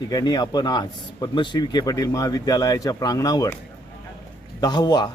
ठिकाणी आपण आज पद्मश्री विखे पाटील महाविद्यालयाच्या प्रांगणावर दहावा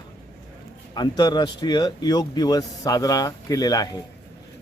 आंतरराष्ट्रीय योग दिवस साजरा केलेला आहे.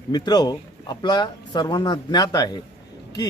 मित्र हो, आपला सर्वांना ज्ञात आहे की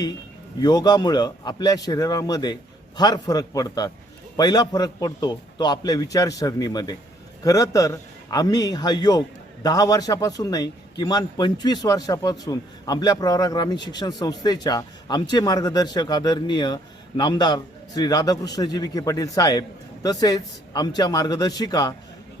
योगामुळं आपल्या शरीरामध्ये फार फरक पडतात. पहिला फरक पडतो तो आपल्या विचारसरणीमध्ये. खरं तर आम्ही हा योग दहा वर्षापासून नाही किमान पंचवीस वर्षापासून आपल्या प्रवरा ग्रामीण शिक्षण संस्थेच्या आमचे मार्गदर्शक आदरणीय नामदार श्री राधाकृष्णजी विखे पाटील साहेब तसेच आमच्या मार्गदर्शिका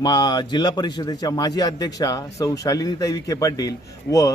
मा जिल्हा परिषदेच्या माजी अध्यक्षा सौ शालिनीताई विखे पाटील व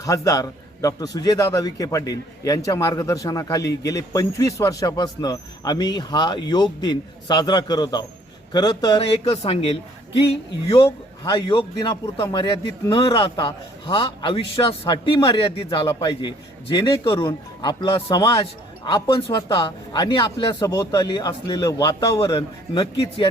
खासदार डॉक्टर सुजयदादा विखे पाटील यांच्या मार्गदर्शनाखाली गेले पंचवीस वर्षापासून आम्ही हा योग दिन साजरा करत आहोत. खरं तर एकच सांगेल की योग हा योग दिनापुरता मर्यादित न राहता हा आयुष्यासाठी मर्यादित झाला पाहिजे. जेणेकरून आपला समाज आपण स्वतः आणि आपल्या सभोवताली असलेलं वातावरण नक्कीच या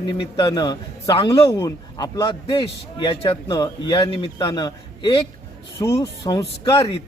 निमित्तानं चांगलं होऊन आपला देश याच्यातनं या निमित्तानं एक सुसंस्कारित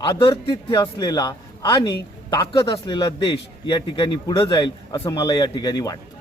आदरतिथ्य असलेला आणि ताकद असलेला देश या ठिकाणी पुढं जाईल असं मला या ठिकाणी वाटतं.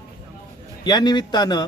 या निमित्तानं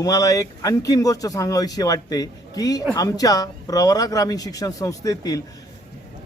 तुम्हाला एक आणखीन गोष्ट सांगावीशी वाटते की आमच्या प्रवरा ग्रामीण शिक्षण संस्थेतील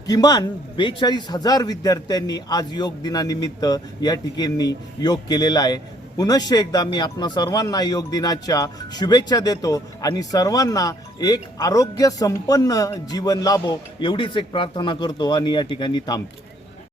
किमान बेचाळीस हजार विद्यार्थ्यांनी आज योग दिनानिमित्त या ठिकाणी योग केलेला आहे. पुनश्च एकदा मी आपणा सर्वांना योग दिनाच्या शुभेच्छा देतो आणि सर्वांना एक आरोग्य संपन्न जीवन लाभो एवढीच एक प्रार्थना करतो आणि या ठिकाणी थांबतो.